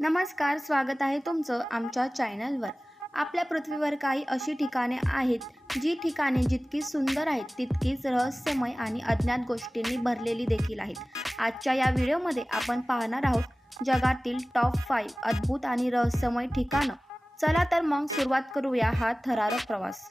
नमस्कार स्वागत आहे तुमचं आमच्या चॅनलवर. आपल्या पृथ्वीवर काही अशी ठिकाणे आहेत जी ठिकाणे जितकी सुंदर आहेत तितकीच रहस्यमय आणि अज्ञात गोष्टींनी भरलेली देखील आहेत. आजच्या या व्हिडिओमध्ये आपण पाहणार आहोत जगातील टॉप फाईव्ह अद्भुत आणि रहस्यमय ठिकाणं. चला तर मग सुरुवात करूया हा थरारक प्रवास.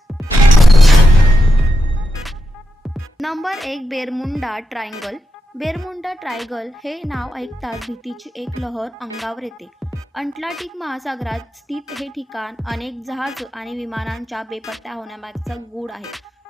नंबर एक बेरमुंडा ट्रायंगल. बेरमुंडा ट्रायगल हे नाव ऐकताच भीतीची एक लहर अंगावर येते. अंटलांटिक महासागरात स्थित हे ठिकाण अनेक जहाज आणि विमानांच्या बेपत्ता होण्यामागचं गूढ आहे.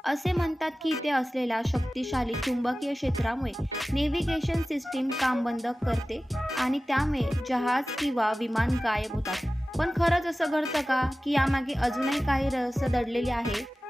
असे म्हणतात की इथे असलेल्या शक्तिशाली चुंबकीय क्षेत्रामुळे नेव्हिगेशन सिस्टीम काम बंद करते आणि त्यामुळे जहाज किंवा विमान गायब होतात. पण खरंच असं घडतं का? की यामागे अजूनही काही रहस्य दडलेले आहे?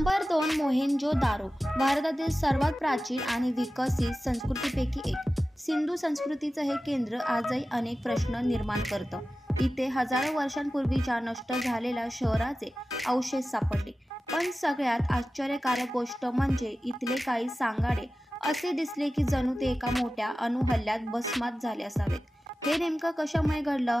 नंबर दोन मोहेंजो दारो भारतातील सर्वात प्राचीन आणि विकसित संस्कृतीपैकी एक. सिंधू संस्कृतीचं हे केंद्र आजही अनेक प्रश्न निर्माण करतं. इथे हजारो वर्षांपूर्वीच्या नष्ट झालेल्या शहराचे अवशेष सापडले. पण सगळ्यात आश्चर्यकारक गोष्ट म्हणजे इथले काही सांगाडे असे दिसले की जणू ते एका मोठ्या अणुहल्ल्यात भस्मात झाले असावेत. हे नेमकं कशामुळे घडलं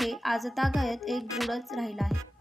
हे आजतागायत एक गुडच राहिलं आहे.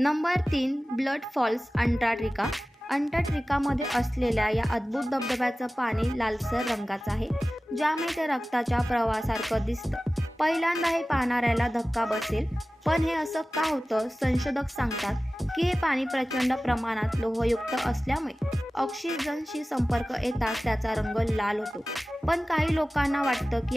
नंबर तीन ब्लड फॉल्स अंटार्क्टिका. अंटार्क्टिकामध्ये असलेल्या या अद्भुत धबधब्याचं पाणी लालसर रंगाचं आहे ज्यामुळे ते रक्ताच्या प्रवाहासारखं दिसतं. पहिल्यांदा हे पाहणाऱ्याला धक्का बसेल. पण हे असं का होतं? संशोधक सांगतात की हे पाणी प्रचंड प्रमाणात लोहयुक्त असल्यामुळे ऑक्सिजनशी संपर्क येताच त्याचा रंग लाल होतो. पण काही लोकांना वाटतं की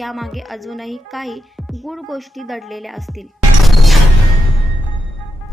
यामागे अजूनही काही गूढ गोष्टी दडलेल्या असतील.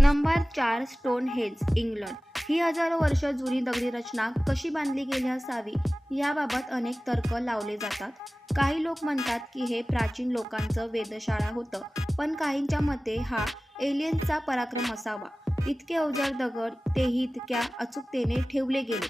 नंबर चार स्टोन हेज इंग्लंड. ही हजारो वर्ष जुनी दगडी रचना कशी बांधली गेली असावी याबाबत अनेक तर्क लावले जातात. काही लोक म्हणतात की हे प्राचीन लोकांचं वेधशाळा होतं पण काहींच्या मते हा एलियनचा पराक्रम असावा. इतके अवजड दगड तेही इतक्या अचूकतेने ठेवले गेले.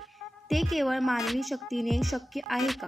ते केवळ मानवी शक्तीने शक्य आहे का?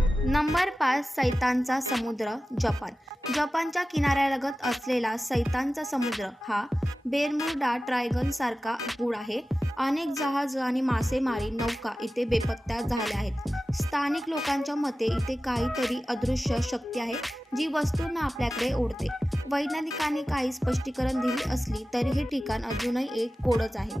नंबर पाच सैतानचा समुद्र जपान. जपानच्या किनाऱ्यालगत असलेला सैतानचा समुद्र हा बेरमुडा ट्रायगल सारखा गूढ आहे. अनेक जहाज आणि मासेमारी नौका इथे बेपत्ता झाल्या आहेत. स्थानिक लोकांच्या मते इथे काहीतरी अदृश्य शक्ती आहे जी वस्तूंना आपल्याकडे ओढते. वैज्ञानिकांनी काही स्पष्टीकरण दिली असली तरी हे ठिकाण अजूनही एक कोडच आहे.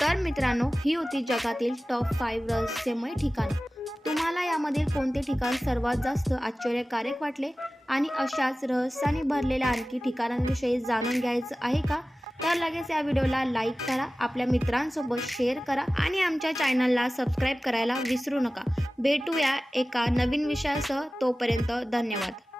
तर मित्रांनो ही होती जगातील टॉप फाईव्ह रहस्यमय ठिकाणं. तुम्हाला यामधील कोणते ठिकाण सर्वात जास्त आश्चर्यकारक वाटले आणि अशाच रहस्याने भरलेल्या आणखी ठिकाणांविषयी जाणून घ्यायचं आहे का? तर लगेच या व्हिडिओला लाईक करा आपल्या मित्रांसोबत शेअर करा आणि आमच्या चॅनलला सबस्क्राईब करायला विसरू नका. भेटूया एका नवीन विषयासह. तोपर्यंत धन्यवाद.